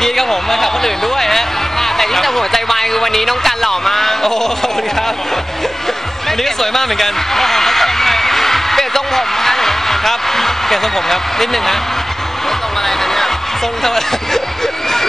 กรีดครับผมมากับคนอื่นด้วยฮะ ค่ะแต่ที่จะหัวใจวายคือวันนี้น้องกันหล่อมากโอ้ขอบคุณครับวันนี้ก็สวยมากเหมือนกันเปลี่ยนทรงผมนะคะหรือว่าครับเปลี่ยนทรงผมครับนิดนึงฮะทรงอะไรคะเนี่ย ทรงธรรมดา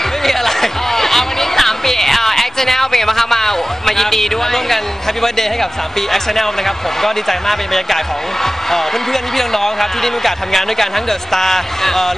ไม่มีอะไรเออเอาวันนี้สามปีเอ่อแอคชั่นแนลเป็นไงบ้างคะมามายินดีด้วย มาร่วมกัน Happy Birthday ให้กับ 3 ปี Action Channel นะครับ ผมก็ดีใจมากเป็นบรรยากาศของเอ่อเพื่อนๆพี่ๆน้องๆครับ ที่ได้มีโอกาสทำงานด้วยกันทั้งเดอะสตาร์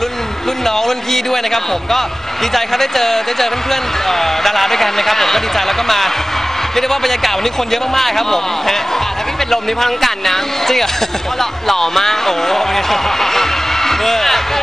รุ่นรุ่นน้องรุ่นพี่ด้วยนะครับ ผมก็ดีใจครับได้เจอได้เจอเพื่อนๆเอ่อดาราด้วยกันนะครับ ผมก็ดีใจแล้วก็มาเรียกได้ว่าบรรยากาศวันนี้คนเยอะมากๆครับผมฮะค่ะถ้าพี่เป็นลมนี่เพราะน้องกันนะจริงเหรอ เพราะหล่อหล่อมากโอ้โหเวอร์คือไ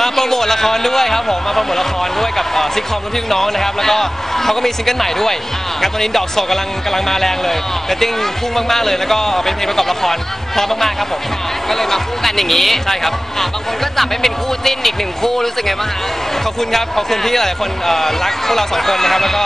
มาโปรโมทละครด้วยครับผมมาโปรโมทละครด้วยกับซิคคอมรุ่นพี่น้องนะครับแล้วก็ เขาก็มีซิงเกิลใหม่ด้วยครับตอนนี้ดอกโศกกำลังกำลังมาแรงเลยเรตติ้งพุ่งมากๆเลย แล้วก็เป็นเพลงประกอบละครพร้อมมากๆครับผม ก็เลยมาคู่กันอย่างนี้ใช่ครับ ค่ะบางคนก็จับให้เป็นคู่จิ้นอีกหนึ่งคู่รู้สึกไงบ้างคะขอบคุณครับ ขอบคุณที่หลายๆคนเอ่อรักพวกเราสองคนนะครับ แล้วก็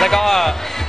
แล้วก็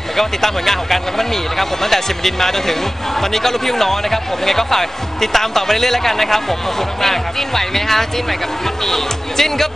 แล้วก็ติดตามผลงานของกันแล้วก็มันมีนะครับผมตั้งแต่สิบดินมาจนถึงตอนนี้ก็ลูกพี่ลูกน้องนะครับผมยังไงก็ฝากติดตามต่อไปเรื่อยๆแล้วกันนะครับผมขอบคุณมากๆครับจิ้นไหวไหมคะจิ้นไหวกับมัดหมี่จิ้นก็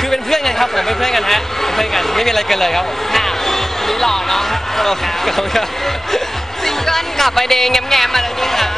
คือเป็นเพื่อนกันครับผมเป็นเพื่อนกันฮะเป็นเพื่อนกันไม่มีอะไรเกันเลยครับผมค่ะวันนี่หล่อเนาะขอบคุณครับ ซิงเกิลกับไปเดย์แง้มๆมาแล้วนี่ค่ะ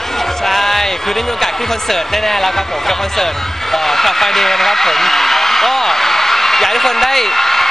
ใช่ คือได้มีโอกาสขึ้นคอนเสิร์ตแน่ๆแล้วครับผมกับคอนเสิร์ตขับไฟเดย์นะครับผม ก็อยากให้ทุกคนได้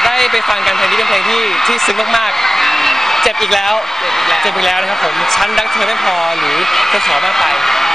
ได้ไปฟังกันเพลงนี้เป็นเพลงที่ที่ซึ้งมากๆ เจ็บอีกแล้ว เจ็บอีกแล้วนะครับผม ฉันรักเธอไม่พอหรือเธอขอมากไป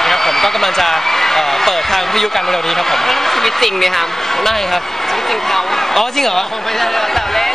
นะครับผมก็กำลังจะ เอ่อเปิดทางวิทยุกันเร็วๆนี้ครับผมเรื่องชีวิตจริงไหมคะได้ครับชีวิตจริงเขาอ๋อจริงเหรอคงไม่ใช่แต่เล่น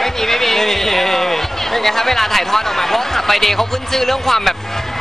ไม่มีไม่มีไม่มีไม่มีไม่มีเป็นไงคะเวลาถ่ายทอดออกมาเพราะขับไปเดย์เขาขึ้นชื่อเรื่องความแบบ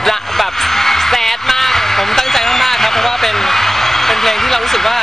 ละแบบแซดมาก ผมตั้งใจมากๆครับเพราะว่าเป็นเป็นเพลงที่เรารู้สึกว่า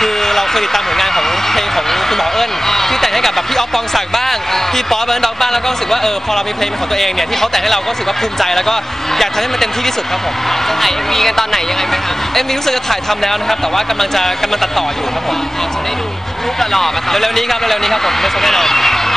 คือเราเคยติดตามผลงานของเพลงของคุณหมอเอิญที่แต่งให้กับแบบพี่ออฟปองศักดิ์บ้างพี่ป๊อปเบิร์นด็อกบ้างแล้วก็รู้สึกว่าเออพอเรามีเพลงเป็นของตัวเองเนี่ยที่เขาแต่งให้เราก็รู้สึกว่าภูมิใจแล้วก็อยากทำให้มันเต็มที่ที่สุดครับผมจะถ่ายมีกันตอนไหนยังไงไหมคะเอ็มวีรู้สึกจะถ่ายทำแล้วนะครับแต่ว่ากำลังจะกำลังตัดต่ออยู่ครับผมอาจจะได้ดูรูปหล่อๆกันต่อเร็วๆนี้ครับเร็วๆนี้ครับผมไม่ชมแน่นอน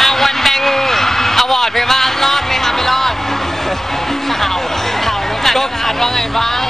อะวันแบงอวอร์ดไปบ้างรอดไหมคะไม่รอดข่าวข่าวรู้จักก็ผ่านว่าไงบ้าง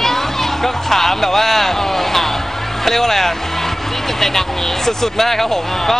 ก็ถามแบบว่าเออข่าวเขาเรียกว่าอะไรอะที่จุด ใจดังนี้ สุดๆมากครับผมก็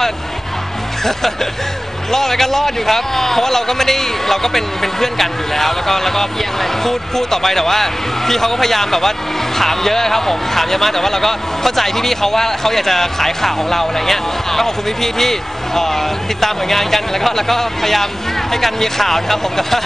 รอดไปก็รอดอยู่ครับ เพราะว่าเราก็ไม่ได้เราก็เป็นเป็นเพื่อนกันอยู่แล้ว แล้วก็แล้วก็เอียงเลย พูดพูดต่อไปแต่ว่า พี่เขาก็พยายามแบบว่าถามเยอะครับผมถามเยอะมากแต่ว่าเราก็เข้าใจพี่ๆเขาว่าเขาอยากจะขายข่าวของเราอะไรเงี้ยก็ขอบคุณพี่ๆที่ เอ่อติดตามผลงานกันแล้วก็แล้วก็พยายามให้กันมีข่าวนะครับผมแต่ว่า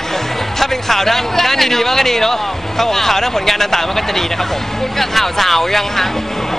ถ้าเป็นข่าวด้านด้านดีๆมากก็ดีเนาะครับผมข่าวด้านผลงานต่างๆมันก็จะดีนะครับผมคุณกับข่าวเช้ายังคะ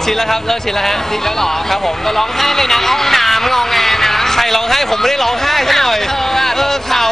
ชินแล้วครับเลิกชินแล้วฮะดีแล้วเหรอครับผมก็ร้องไห้เลยนะห้องน้ำงองแงนะใครร้องไห้ผมไม่ได้ร้องไห้ซะหน่อยเอออะเออข่าว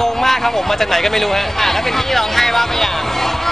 งงมากครับผมมาจากไหนก็ไม่รู้ฮะอะถ้าเป็นพี่ร้องไห้ว่าไม่อยาก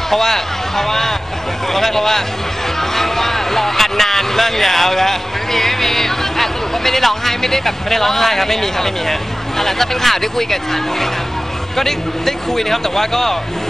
เพราะว่าเพราะว่าร้องไห้เพราะว่าเพราะว่ารอกันนานนั่นไงเอาละไม่มีไม่มีอะสรุปว่า ไม่ได้ร้องไห้ไม่ได้แบบไม่ได้ร้องไห้ครับไม่มีครับไม่มีฮะอะไรจะเป็นข่าวที่คุยกับฉันไหมครับก็ได้ได้คุยนะครับแต่ว่าก็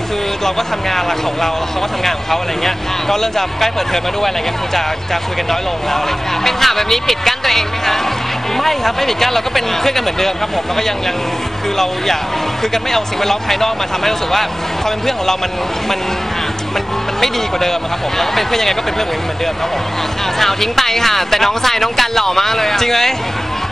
คือเราก็ทำงานหลักของเราแล้วเขาก็ทำงานของเขาอะไรเงี้ยค่ะก็เริ่มจะใกล้เปิดเทอมมาด้วยอะไรเงี้ยคงจะจะคุยกันน้อยลงแล้วอะไรเงี้ยเป็นข่าวแบบนี้ปิดกั้นตัวเองไหมคะไม่ครับไม่ปิดกั้นเราก็เป็นเพื่อนกันเหมือนเดิมครับผมแล้วก็ยังยังคือเราอยากคือกันไม่เอาสิ่งแวดล้อมภายนอกมาทำให้รู้สึกว่าความเป็นเพื่อนของเรามันมัน มันมันไม่ดีกว่าเดิมอะครับผมแล้วก็เป็นเพื่อนยังไงก็เป็นเพื่อนเหมือนเหมือนเดิมครับผมข่าวเช้าทิ้งไปค่ะ แต่น้องชายน้องกันหล่อมากเลยอะ จริงไหม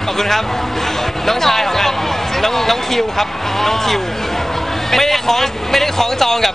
ขอบคุณครับ น้องชายของกันน้องน้องคิวครับ น้องคิวไม่ได้คล้องไม่ได้คล้องจองกับ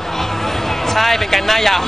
ใช่เป็นกันหน้ายาว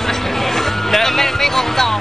นะ ไม่ไม่คล้องจอง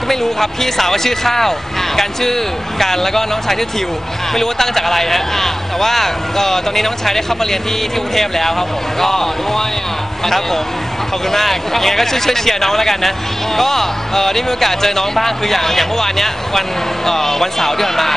ก็ไม่รู้ครับพี่สาวว่าชื่อข้าวค่ะการชื่อการแล้วก็น้องชายชื่อทิวค่ะไม่รู้ว่าตั้งจากอะไรนะค่ะแต่ว่าเอ่อตอนนี้น้องชายได้เข้ามาเรียนที่ที่กรุงเทพแล้วครับผมหล่ก็อด้วยอะ ครับผมขอบคุณมากยังไงก็ช่วยช่วยเชียร์น้องแล้วกันนะ ก็เอ่อได้มีโอกาสเจอน้องบ้างคืออย่างอย่างเมื่อวานเนี้ยวันเอ่อวันเสาร์ที่ผ่านมา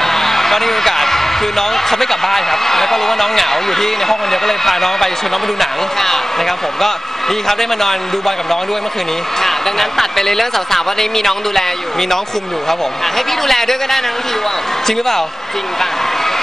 ก็ได้มีโอกาสคือน้องเขาไม่กลับบ้านครับ แล้วก็รู้ว่าน้องเหงาอยู่ที่ในห้องคนเดียวก็เลยพาน้องไปชวนน้องไปดูหนังค่ะ นะครับผมก็ดีครับได้มานอนดูบอลกับน้องด้วยเมื่อคืนนี้ ค่ะ ดังนั้นตัดไปเลยเรื่องสาวๆเพราะได้มีน้องดูแลอยู่มีน้องคุมอยู่ครับผมค่ะให้พี่ดูแลด้วยก็ได้นะน้องทิวอะจริงหรือเปล่า จริงป่ะ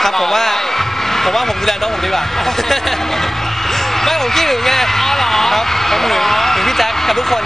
ครับผมว่า ผมว่าผมดูแลน้องผมดีกว่า ไม่ผมคิดถึงไง อ๋อเหรอครับผมถึงถึงพี่แจ็คกับทุกคน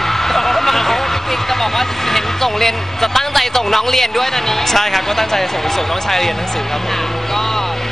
เขา จริงๆจะบอกว่าเห็นส่งเรียนจะตั้งใจส่งน้องเรียนด้วยตอนนี้ใช่ครับก็ตั้งใจส่งส่งน้องชายเรียนหนังสือครับผมค่ะก็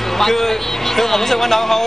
ถือว่าคือดีพี่คือผมรู้สึกว่าน้องเขา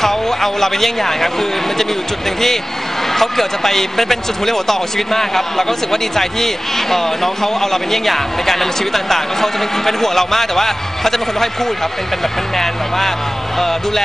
เขาเอาเราเป็นเยี่ยงอย่างครับคือมันจะมีอยู่จุดหนึ่งที่เขาเกือบจะไปเป็นเป็นจุดหัวเรี่ยวหัวต่อของชีวิตมากครับเราก็รู้สึกว่าดีใจที่เอ่อน้องเขาเอาเราเป็นเยี่ยงอย่างในการดำเนินชีวิตต่างๆก็เขาจะเป็นเป็นห่วงเรามากแต่ว่าเขาจะเป็นคนไม่ค่อยพูดครับเป็นเป็นแบบแมนๆแบบว่าเอ่อดูแล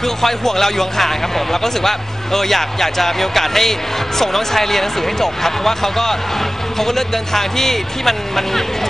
คือคอยห่วงเราอยู่ห่างๆครับผมเราก็รู้สึกว่า เอออยากอยากจะมีโอกาสให้ส่งน้องชายเรียนหนังสือให้จบครับเพราะว่าเขาก็เขาก็เลือกเดินทางที่ที่มันมัน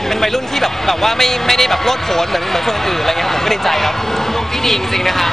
เป็นวัยรุ่นที่แบบแบบว่าไม่ไม่ได้แบบโลดโผนเหมือนเหมือนคนอื่นๆอะไรเงี้ยครับผมก็ดีใจครับลูกพี่ดีจริงๆนะคะ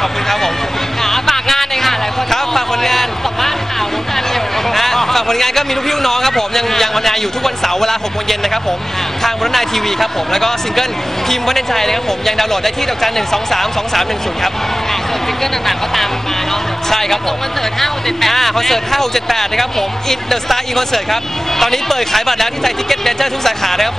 ขอบคุณครับผม ค่ะฝากงานเลยค่ะหลายคนครับฝากผลงาน สัมภาษณ์ข่าวน้องกันอยู่นะฝากผลงานก็มีลูกพี่ลูกน้องครับผมยังยังออนแอร์อยู่ทุกวันเสาร์เวลา6โมงเย็นนะครับผมทางบรนายทีวีครับผมแล้วก็ซิงเกิลพิมพ์วันในใจนะครับผมยังดาวน์โหลดได้ที่ดอกจันหนึ่งสองสามสองสามหนึ่งศูนย์ครับค่ะส่วนซิงเกิลต่างๆก็ตามมาเนาะใช่ครับผมคอนเสิร์ต5 6 7 8อ่าคอนเสิร์ต5 6 7 8นะครับผม It The Star In Concert ครับตอนนี้เปิดขายบัตรแล้วที่ไทยทิกเก็ตเมเจอร์ทุกสาขานะครับ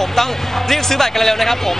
ผมต้องรีบซื้อบัตรกันเร็วๆนะครับผม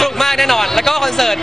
สนุกมากแน่นอนแล้วก็คอนเสิร์ต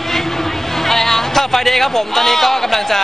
อะไรคะท็อปไฟเดย์ครับผมตอนนี้ก็กำลังจะ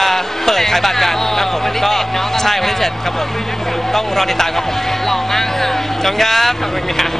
เปิดขายบัตรกันครับผมวันที่ก็เจ็ดเนอะ ใช่วันที่เจ็ดครับผมต้องรอติดตามครับผมหล่อมากค่ะจงครับขอบคุณครับ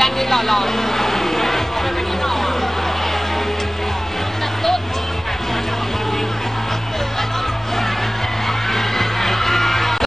ยันนี่หล่อๆ